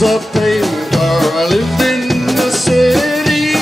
was a painter. I lived in the city.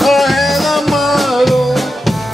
I had a model,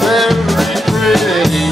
very pretty.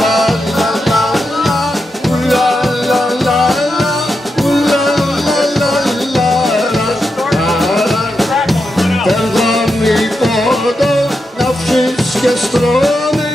La la la la, la la la la, la la la la strony,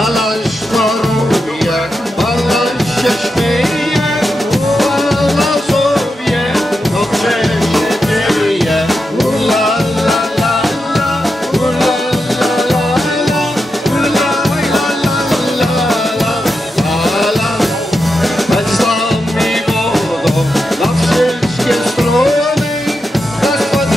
Balaj Korumya, Balaj Çeşme.